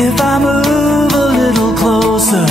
If I move a little closer,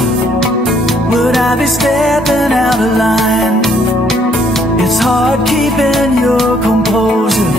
would I be stepping out of line? It's hard keeping your composure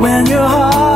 when your heart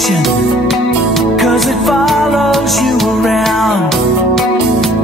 reputation, cause it follows you around.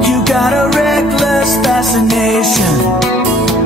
You got a reckless fascination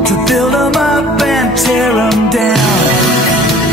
to build 'em up and tear 'em down.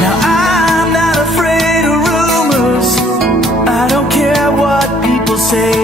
Now, I'm not afraid of rumors, I don't care what people say.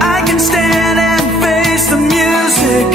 I can stand and face the music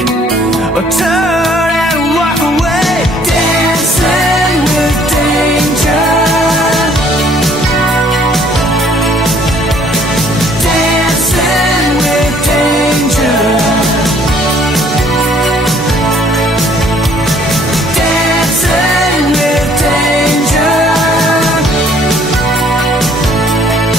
or turn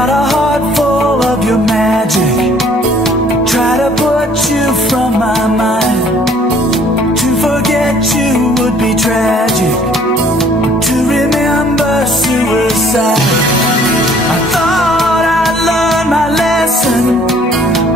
got a heart full of your magic. Try to put you from my mind. To forget you would be tragic. To remember suicide. I thought I'd learned my lesson.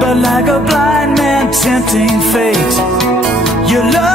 But like a blind man tempting fate, your love.